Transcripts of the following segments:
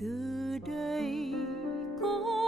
từ đây có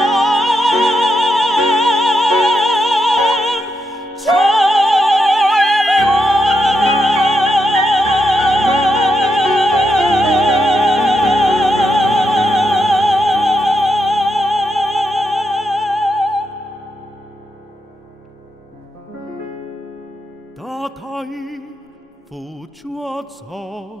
Chúa rồi.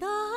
Ta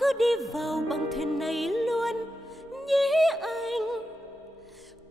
cứ đi vào bằng thuyền này luôn nhé anh.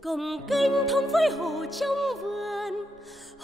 Cổng kênh thông với hồ trong vườn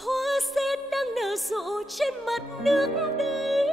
Hoa sen đang nở rộ trên mặt nước đây.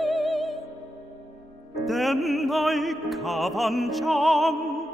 Đêm nay cả vạn trăm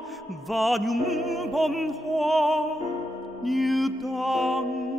và những bông hoa như đang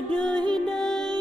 đời này,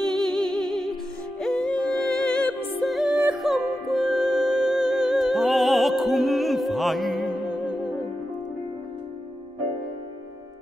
em sẽ không quên. Họ cũng vậy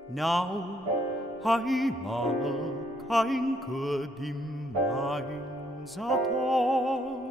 nào, hãy mở cánh cửa đêm mai ra thôi